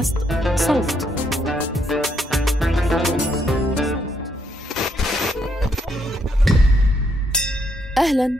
بودكاست صوت. أهلا.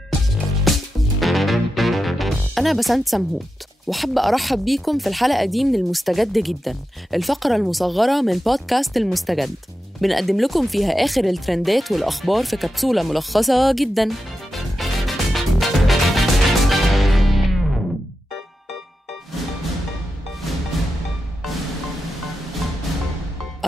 أنا بسنت سمهوت وحابة أرحب بيكم في الحلقة دي من المستجد جدا الفقرة المصغرة من بودكاست المستجد. بنقدم لكم فيها آخر الترندات والأخبار في كبسولة ملخصة جدا.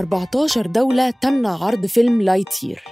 14 دولة تمنع عرض فيلم Lightyear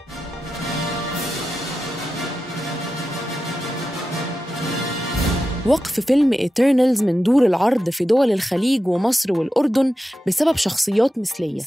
وقف فيلم Eternals من دور العرض في دول الخليج ومصر والأردن بسبب شخصيات مثلية.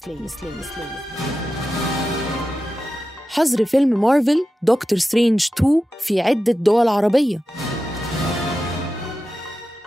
حظر فيلم Marvel Doctor Strange 2 في عدة دول عربية.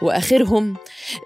وآخرهم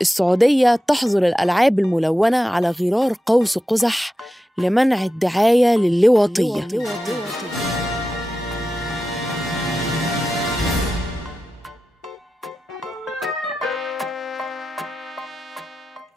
السعودية تحظر الألعاب الملونة على غرار قوس قزح لمنع الدعاية للواطية.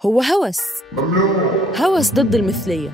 هو هوس. هوس ضد المثلية.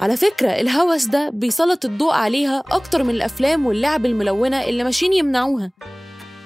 على فكرة الهوس ده بيسلط الضوء عليها أكتر من الأفلام واللعب الملونة اللي ماشيين يمنعوها.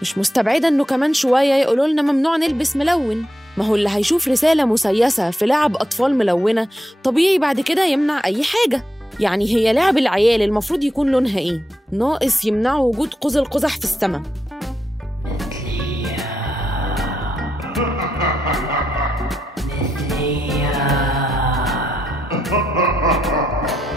مش مستبعدة إنه كمان شوية يقولوا لنا ممنوع نلبس ملون. ما هو اللي هيشوف رسالة مسيسة في لعب أطفال ملونة طبيعي بعد كده يمنع أي حاجة. يعني هي لعب العيال المفروض يكون لونها إيه؟ ناقص يمنعوا وجود قوس القزح في السماء.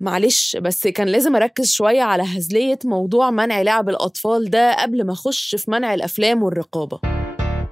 معلش بس كان لازم أركز شوية على هزلية موضوع منع لعب الأطفال ده قبل ما أخش في منع الأفلام والرقابة.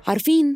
عارفين؟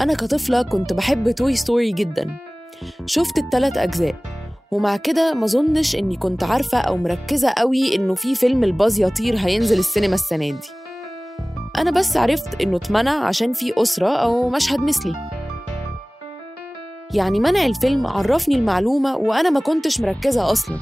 أنا كطفلة كنت بحب Toy Story جدا. شفت التلات أجزاء ومع كده ما ظنش إني كنت عارفة أو مركزة قوي إنه في فيلم ل Buzz Lightyear هينزل السينما السنة دي. أنا بس عرفت إنه اتمنع عشان في أسرة أو مشهد مثلي. يعني منع الفيلم عرفني المعلومة وأنا ما كنتش مركزة أصلا.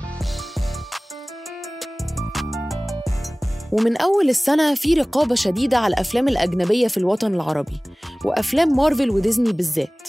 ومن أول السنة في رقابة شديدة على الأفلام الأجنبية في الوطن العربي وأفلام مارفل وديزني بالذات.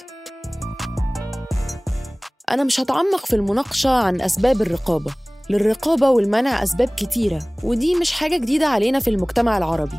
أنا مش هتعمق في المناقشة عن أسباب الرقابة. للرقابة والمنع أسباب كتيرة ودي مش حاجة جديدة علينا في المجتمع العربي.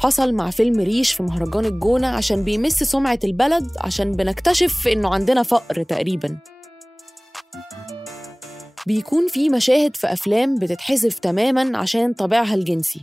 حصل مع فيلم ريش في مهرجان الجونة عشان بيمس سمعة البلد عشان بنكتشف إنه عندنا فقر تقريباً. بيكون في مشاهد في أفلام بتتحذف تماماً عشان طابعها الجنسي.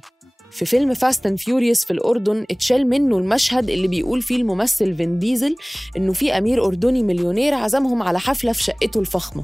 في فيلم Fast and Furious في الأردن اتشال منه المشهد اللي بيقول فيه الممثل فين ديزل إنه في أمير أردني مليونير عزمهم على حفلة في شقته الفخمة.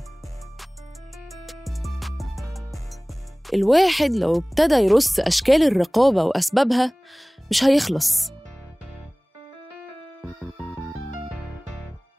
الواحد لو ابتدى يرص أشكال الرقابة وأسبابها مش هيخلص.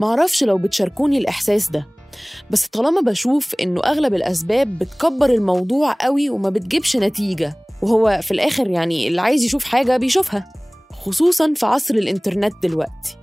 معرفش لو بتشاركوني الإحساس ده بس طالما بشوف إنه أغلب الأسباب بتكبر الموضوع قوي وما بتجيبش نتيجة وهو في الآخر يعني اللي عايز يشوف حاجة بيشوفها خصوصاً في عصر الإنترنت دلوقتي.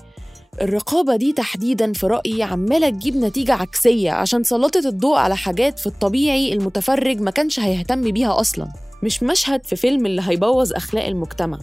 الرقابة دي تحديداً في رأيي عمالة تجيب نتيجة عكسية عشان سلطت الضوء على حاجات في الطبيعي المتفرج ما كانش هيهتم بيها أصلاً. مش مشهد في فيلم اللي هيبوظ أخلاق المجتمع.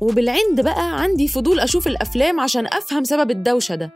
وبالعند بقى عندي فضول أشوف الأفلام عشان أفهم سبب الدوشة ده.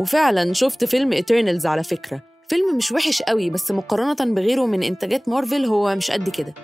وفعلا شفت فيلم Eternals على فكرة. فيلم مش وحش قوي بس مقارنة بغيره من إنتاجات مارفل هو مش قد كده.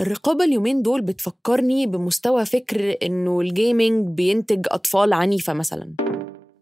الرقابة اليومين دول بتفكرني بمستوى فكر إنه ال gaming بينتج أطفال عنيفة مثلا.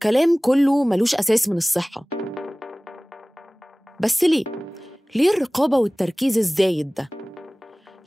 كلام كله ملوش أساس من الصحة. بس ليه؟ ليه الرقابة والتركيز الزايد ده؟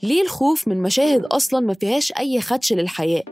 ليه الخوف من مشاهد أصلا ما فيهاش أي خدش للحياة؟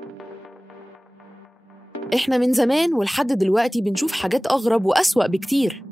إحنا من زمان ولحد دلوقتي بنشوف حاجات أغرب وأسوأ بكتير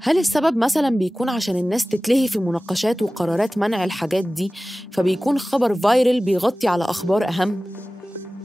هل السبب مثلا بيكون عشان الناس تتلهي في مناقشات وقرارات منع الحاجات دي فبيكون خبر فايرل بيغطي على أخبار أهم؟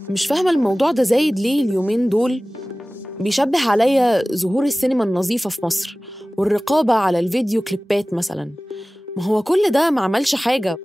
مش فاهمة الموضوع ده زايد ليه اليومين دول بيشبه عليا ظهور السينما النظيفة في مصر والرقابة على الفيديو كليبات مثلا ما هو كل ده ما عملش حاجة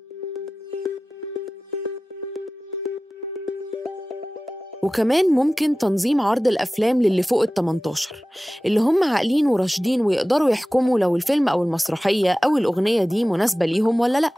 وكمان ممكن تنظيم عرض الأفلام للي فوق ال 18 اللي هم عاقلين وراشدين ويقدروا يحكموا لو الفيلم أو المسرحية أو الأغنية دي مناسبة ليهم ولا لأ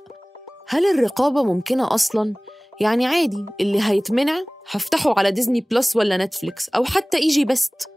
هل الرقابة ممكنة أصلاً؟ يعني عادي اللي هيتمنع هفتحه على Disney Plus ولا Netflix أو حتى EgyBest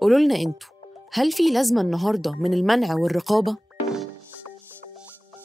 قولوا لنا أنتوا هل في لازمة النهاردة من المنع والرقابة؟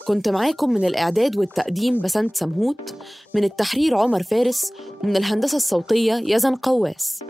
كنت معاكم من الإعداد والتقديم بسنت سمهوت من التحرير عمر فارس ومن الهندسة الصوتية يزن قواس.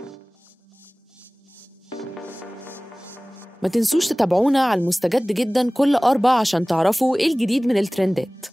ما تنسوش تتابعونا على المستجد جدا كل أربع عشان تعرفوا إيه الجديد من الترندات.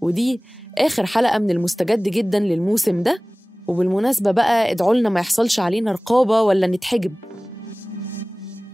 ودي آخر حلقة من المستجد جدا للموسم ده. وبالمناسبة بقى ادعوا لنا ما يحصلش علينا رقابة ولا نتحجب.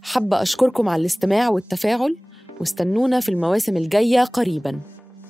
حابة أشكركم على الاستماع والتفاعل. واستنونا في المواسم الجاية قريبا.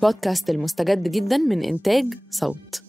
بودكاست المستجد جدا من إنتاج صوت.